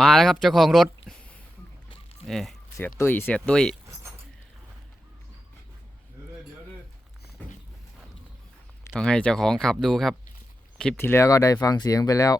มาแล้วครับเจ้าของรถเอ๊เสียตุ้ยเสียตุ้ยต้องให้เจ้าของขับดูครับ คลิปที่แล้วก็ได้ฟังเสียงไปแล้ว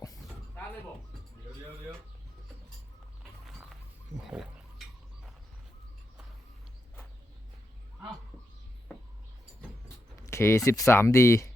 โอ้โห K13D ส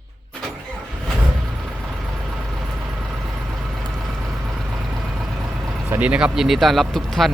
วัสดีนะครับ ยินดีต้อนรับทุกท่าน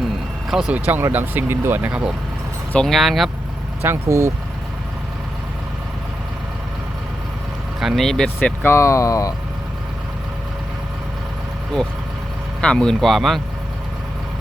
เข้าสู่ช่องระดับซิงดินด่วนนะครับผม ส่งงานครับ ช่างภูคันนี้เบ็ดเสร็จก็โอ้ห้าหมื่นกว่ามั้ง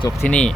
จบที่นี่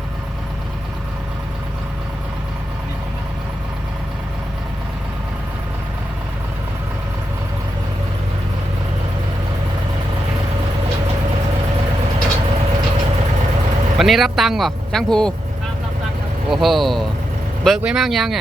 วันนี้รับตังค์เหรอช่างภูครับรับตังค์ครับโอ้โหเบิกไปมั่งยังไง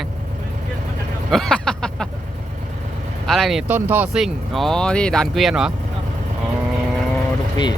เรียกมาจากครับอะไรนี่ต้นท่อซิ่งอ๋อที่ด่านเกวียนเหรอครับอ๋อลูกพี่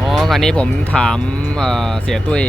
อ๋อคันนี้ผมถามเอ่อเสียตุ้ย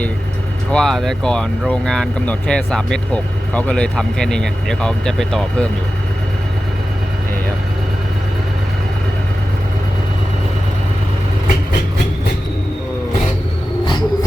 เพราะว่าแต่ก่อนโรงงานกำหนดแค่3เมตร6เขาก็เลยทำแค่นี้ไง เดี๋ยวเขาจะไปต่อเพิ่มอยู่ นี่ครับ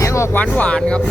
เอ ออกหวานหวานๆครับ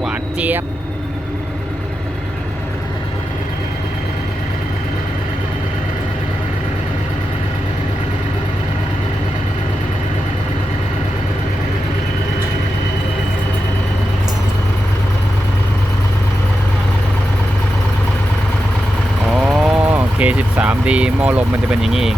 หวานเจี๊ยบ อ๋อ K13D หม้อลมมันจะเป็นอย่างนี้เอง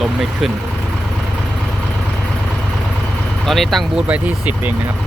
ลมไม่ขึ้น ตอนนี้ตั้งบูธไว้ที่ 10 เองนะครับ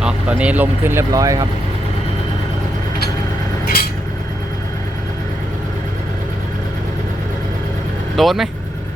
เอา ตอนนี้ลมขึ้นเรียบร้อยครับ โดนไหม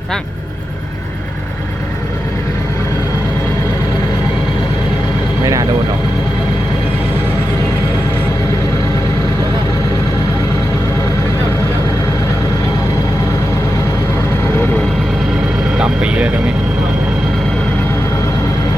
ช่างไม่น่าโดนหรอกโอ้โหดูดำปีเลยตรงนี้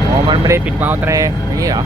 อ๋อ มันไม่ได้ปิดวาล์วแตรอย่างนี้เหรอ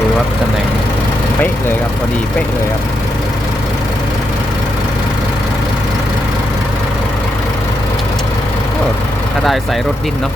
ดูครับตำแหน่งเป๊ะเลยครับ พอดีเป๊ะเลยครับถ้าได้ใส่รถดินเนาะ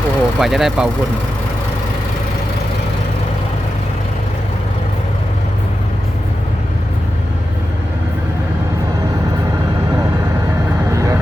โอ้โหกว่าจะได้เป่าคุณ โอ้ดีครับ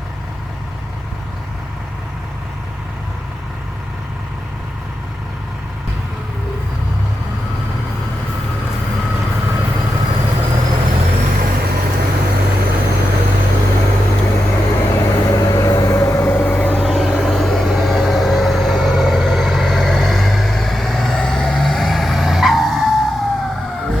โอ้โ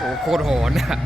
หโคตรโหนอะ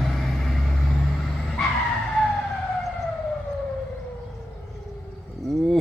อู้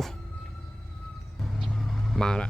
มาละ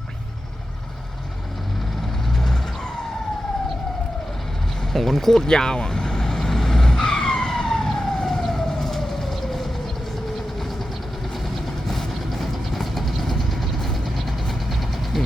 โหมันโคตรยาวอะ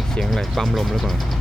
เสียงอะไรปั๊มลมหรือเปล่า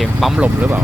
สียงปั๊มลมหรือเปล่า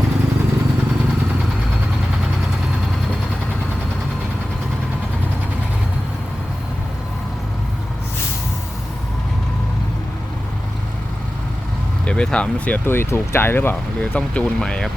เดี๋ยวไปถามเสียตุ้ยถูกใจหรือเปล่า หรือต้องจูนใหม่ครับ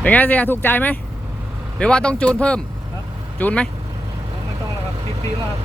เป็นไงเสียถูกใจไหม หรือว่าต้องจูนเพิ่ม จูนไหมไม่ต้องแล้วครับตีๆแล้วครับ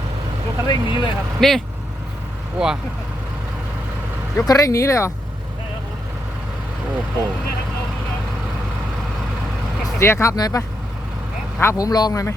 ยกคันเร่งหนี้เลยครับ นี่ว้ายกคันเร่งหนี้เลยเหรอใช่ครับผมโอ้โหเนี่ยครับเราดูนะเสียขับหน่อยปะครับผมลองหน่อยไหม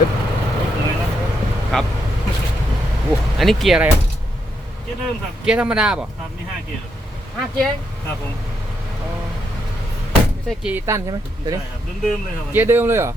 ยกเลยนะครับโอ้อันนี้เกียร์อะไรครับเกี ยร์เดิมครับเกียร์ธรรมดาเปล่ะครับมีห้าเกียร์ห้าเกียร์ครับผมไม่ใช่เกียร์อีตันใช่ไหมตัวนี้ใช่ครับเดิมๆเลยครับเกียร์เดิมเลยเหรอ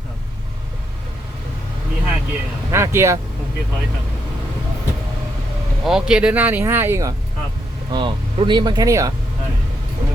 มีห้าเกียร์ครับห้าเกียร์หกเกียร์ถอยครับอ๋อเกียร์เดินหน้านี่ห้าเองเหรอครับอ๋อรุ่นนี้มันแค่นี้เหรอใช่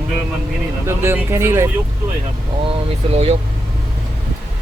เดิมๆมันแค่นี้แหละเดิมๆแค่นี้เลยสโยุกด้วยครับอ๋อมีสโลว์ยก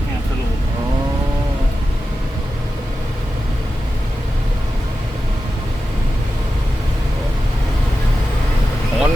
เนี่ยสโลว์ อ๋อ มัน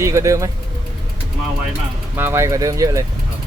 ดีกว่าเดิมไหมมาไวมากมาไวกว่าเดิมเยอะเลยครับ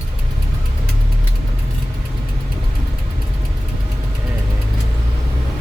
เออ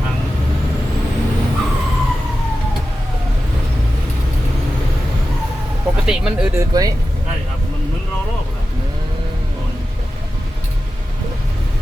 ทางปกติมันอืดๆกว่านี้ใช่ครับ มันเหมือนรอรอบครับ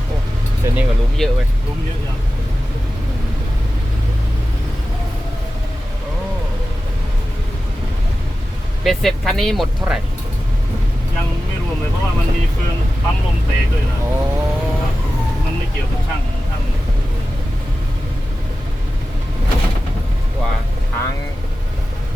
โอ้เส้นนี้ก็หลุมเยอะเว้ยลมเยอะครับเบ็ดเสร็จคันนี้หมดเท่าไหร่ ยังไม่รวมเลยเพราะว่ามันมีเฟืองปั๊มลมแตกด้วยนะอ๋อมันไม่เกี่ยวกับช่างทว่าทาง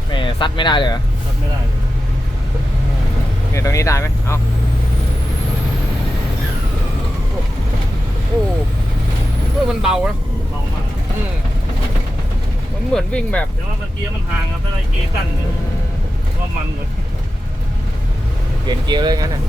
แหม่ซัดไม่ได้เลยเหรอำรับไม่ได้เลยเนี่ยตรงนี้ได้ไหมเอาโอ้โหเออมันเบานะเบามากอืมมันเหมือนวิ่งแบบ แต่ว่าเกียร์มันห่างครับถ้าได้เกียร์ตั้นเนี่ย ว่ามันเลยเปลี่ยนเกียร์เลยงั้นน่ะ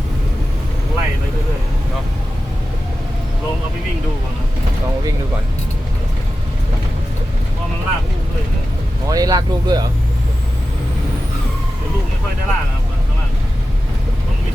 ไล่ไปเรื่อยเนาะๆลองเอาไปวิ่งดูก่อนนะลองมาวิ่งดูก่อนว่ามันลากลูกเลยนะอ๋อนี่ลากลูกด้วยเหรอแต่ลูกไม่ค่อยได้ลากนะครับข้างล่างต้องมี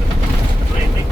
เบรกนิด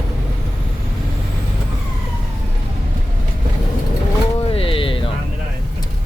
โอ้ยเนาะทางไม่ได้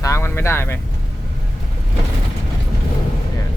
ทางมันไม่ได้ไหมเนี่ย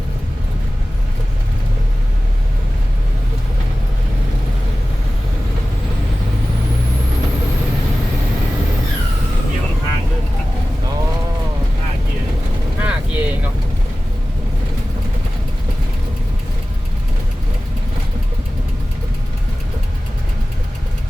เกียร์มันห่างเดิน อ๋อ ห้าเกียร์ ห้าเกียร์เองเนาะ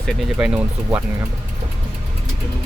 เสร็จนี้จะไป โนนสุวรรณครับมีแต่ลุม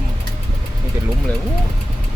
มีแต่หลุมเลยอู้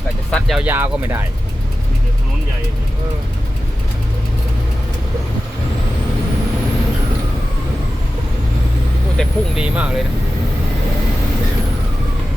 แต่จะซัดยาวๆก็ไม่ได้มีแต่ถนนใหญ่เออโอ้แต่พุ่งดีมากเลยนะ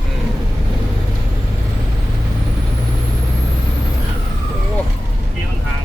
อืมโอ้เกียร์มันห่าง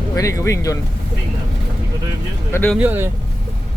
โหนี่ก็วิ่งจนวิ่งครับมีกระเดิมเยอะเลยกระเดิมเยอะเลย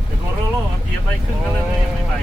แต่พอโรโล่ครับ เกียร์ไปขึ้นก็เลยยังไม่ไป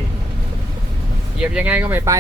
เหยียบยังไงก็ไม่ไป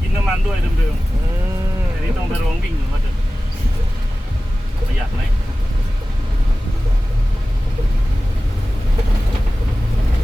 กินน้ำมันด้วยเดิมอืมๆอันนี้ต้องไปลองวิ่งดูว่าจะประหยัดไหม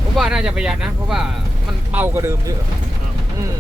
ผมว่าน่าจะประหยัดนะ เพราะว่ามันเบากว่าเดิมเยอะครับอืม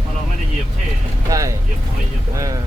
เพราะเราไม่ได้เหยียบเช่ใช่ เหยียบไปเหยียบไปเออ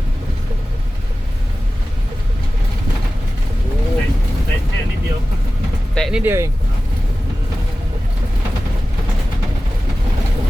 โอ้เตะเตะแค่นิดเดียว แตะนิดเดียวเอง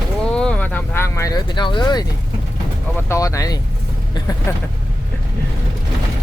โอ้มาทำทางใหม่เลยพี่น้องเอ้ยนี่อบตไหนนี่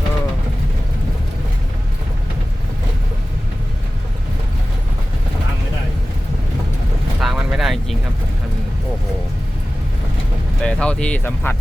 เออทางไม่ได้ทางมันไม่ได้จริงๆครับมันโอ้โห แต่เท่าที่สัมผัส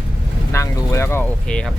นั่งดูแล้วก็โอเคครับ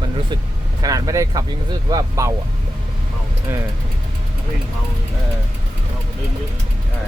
มันรู้สึกขนาดไม่ได้ขับยังรู้สึกว่าเบาอะเบาเออเร่งเบาเออเราก็เดินเยอะใช่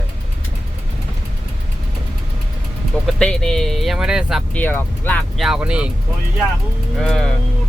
ปกตินี่ยังไม่ได้สับเกียร์หรอกลากยาวกว่านี้อีกพอยากอู้เออ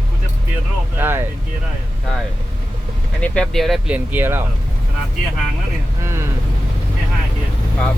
กูจะเปลี่ยนรอบเลยใช่เปลี่ยนเกียร์ได้อะใช่ อันนี้แป๊บเดียวได้เปลี่ยนเกียร์แล้วครับขนาดเกียร์ห่างแล้วเนี่ย อืม แค่ห้าเกียร์ ครับ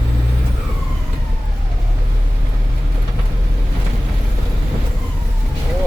โอ้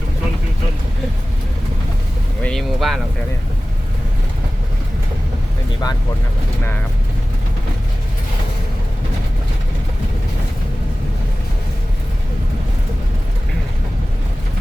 ชุมชนชุมชน ไม่มีหมู่บ้านหรอกแถวเนี้ยไม่มีบ้านคนครับทุ่งนาครับ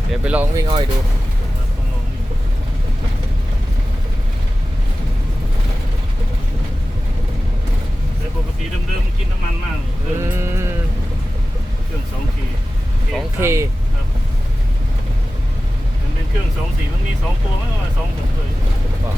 เดี๋ยวไปล องวิ่งอ้อยดูครับต้องลองนี่แต่ปกติเดิมๆมันกินน้ำมันมากเลยเคอืรื่องม เครื่องสองคีสอง K ครับมันเป็นเครื่องสองสีมันมีสองตัวไหมว่าสองหกเลยบอก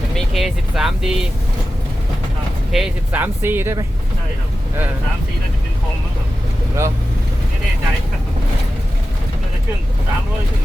มันมี K13D ครับ K13C ด้วยไหม ใช่ครับเออ สามสีน่าจะเป็นคอมมั้งครับ แล้วไม่แน่ใจ น่าจะเครื่องสามร้อยขึ้น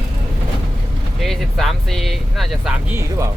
K13C น่าจะ3ยี่หรือเปล่า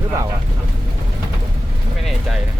หรือเปล่าอะครับไม่แน่ใจนะ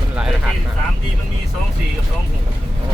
มันหลายรหัสแต่ที่นะสามดีมันมีสองสี่กับสองหกโอ้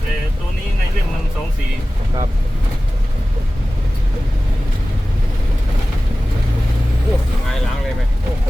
แต่ตัวนี้ในเรื่องมันสองสี่ครับโอ้ไงายหล้างเลยไหมโอ้โห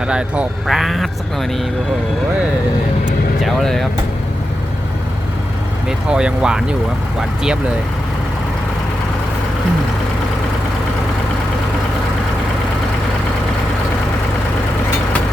ถ้าได้ท่อปราดสักหน่อยนี่โอ้โหแจ๋วเลยครับ นี่ท่อยังหวานอยู่ครับ หวานเจี๊ยบเลย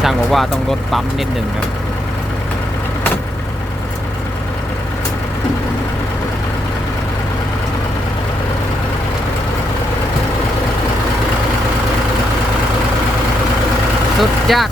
ช่างบอกว่าต้องลดปั๊มนิดหนึ่งครับสุดยาก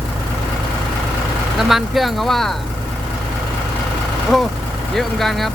น้ำมันเครื่องเขาว่า โอ้ เยอะเหมือนกันครับ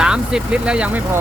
30 ลิตรแล้วยังไม่พอ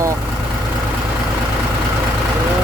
โอ้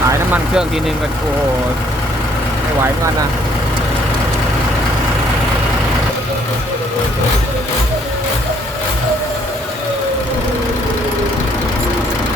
ขายน้ำมันเครื่องทีนึงกันโอ้โหไม่ไหวเหมือนกันนะ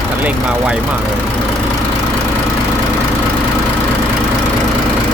คันเร่งมาไวมากเลย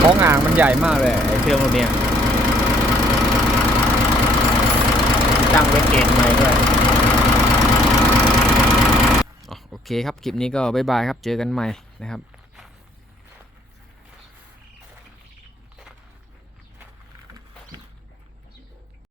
ท้องอ่างมันใหญ่มากเลยไอ้เครื่องรุ่นเนี้ยตั้งไว้เกณฑ์ใหม่ด้วย เคครับ คลิปนี้ก็บ๊ายบายครับ เจอกันใหม่นะครับ